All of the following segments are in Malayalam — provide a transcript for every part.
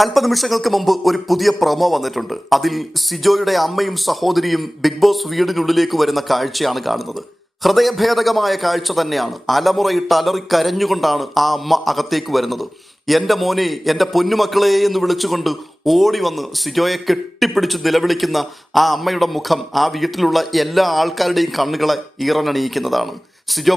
അല്പനിമിഷങ്ങൾക്ക് മുമ്പ് ഒരു പുതിയ പ്രൊമോ വന്നിട്ടുണ്ട്. അതിൽ സിജോയുടെ അമ്മയും സഹോദരിയും ബിഗ് ബോസ് വീടിനുള്ളിലേക്ക് വരുന്ന കാഴ്ചയാണ് കാണുന്നത്. ഹൃദയഭേദകമായ കാഴ്ച തന്നെയാണ്. അലമുറയിട്ട് അലറി കരഞ്ഞുകൊണ്ടാണ് ആ അമ്മ അകത്തേക്ക് വരുന്നത്. എന്റെ മോനെ എന്റെ പൊന്നുമക്കളെ എന്ന് വിളിച്ചുകൊണ്ട് ഓടി വന്ന് സിജോയെ കെട്ടിപ്പിടിച്ച് നിലവിളിക്കുന്ന ആ അമ്മയുടെ മുഖം ആ വീട്ടിലുള്ള എല്ലാ ആൾക്കാരുടെയും കണ്ണുകളെ ഈറനണിയിക്കുന്നതാണ്. സിജോ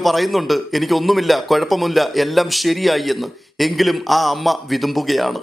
പറയുന്നുണ്ട് എനിക്കൊന്നുമില്ല കുഴപ്പമില്ല എല്ലാം ശരിയായി എന്ന്. എങ്കിലും ആ അമ്മ വിതുമ്പുകയാണ്.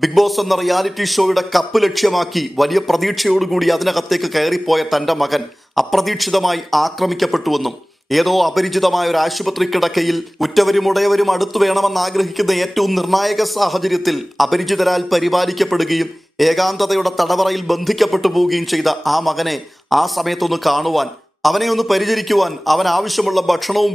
ബിഗ് ബോസ് എന്ന റിയാലിറ്റി ഷോയുടെ കപ്പ് ലക്ഷ്യമാക്കി വലിയ പ്രതീക്ഷയോടുകൂടി അതിനകത്തേക്ക് കയറിപ്പോയ തന്റെ മകൻ അപ്രതീക്ഷിതമായി ആക്രമിക്കപ്പെട്ടുവെന്നും ഏതോ അപരിചിതമായ ഒരു ആശുപത്രി കിടക്കയിൽ ഉറ്റവരും ഉടയവരും അടുത്തു വേണമെന്ന് ആഗ്രഹിക്കുന്ന ഏറ്റവും നിർണായക സാഹചര്യത്തിൽ അപരിചിതരാൽ പരിപാലിക്കപ്പെടുകയും ഏകാന്തതയുടെ തടവറയിൽ ബന്ധിക്കപ്പെട്ടു പോവുകയും ചെയ്ത ആ മകനെ ആ സമയത്തൊന്ന് കാണുവാൻ അവനെ ഒന്ന് പരിചരിക്കുവാൻ അവൻ ആവശ്യമുള്ള ഭക്ഷണവും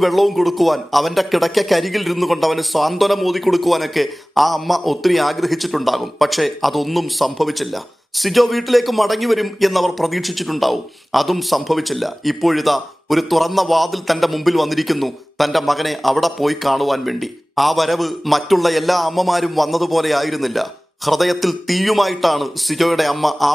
വെള്ളവും കൊടുക്കുവാൻ അവന്റെ കിടക്കക്കരികിൽ ഇരുന്നു കൊണ്ട് അവന് സാന്ത്വനം ഓതി കൊടുക്കുവാനൊക്കെ ആ അമ്മ ഒത്തിരി ആഗ്രഹിച്ചിട്ടുണ്ടാകും. പക്ഷേ അതൊന്നും സംഭവിച്ചില്ല. സിജോ വീട്ടിലേക്ക് മടങ്ങി വരും എന്നവർ പ്രതീക്ഷിച്ചിട്ടുണ്ടാവും. അതും സംഭവിച്ചില്ല. ഇപ്പോഴിതാ ഒരു തുറന്ന വാതിൽ തന്റെ മുമ്പിൽ വന്നിരിക്കുന്നു. തന്റെ മകനെ അവിടെ പോയി കാണുവാൻ വേണ്ടി. ആ വരവ് മറ്റുള്ള എല്ലാ അമ്മമാരും വന്നതുപോലെ ആയിരുന്നില്ല. ഹൃദയത്തിൽ തീയുമായിട്ടാണ് സിജോയുടെ അമ്മ ആ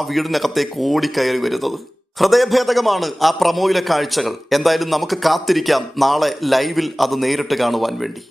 വീടിനകത്തേക്ക് ഓടിക്കയറി വരുന്നത്. ഹൃദയഭേദകമാണ് ആ പ്രമോയിലെ കാഴ്ചകൾ. എന്തായാലും നമുക്ക് കാത്തിരിക്കാം നാളെ ലൈവിൽ അത് നേരിട്ട് കാണുവാൻ വേണ്ടി.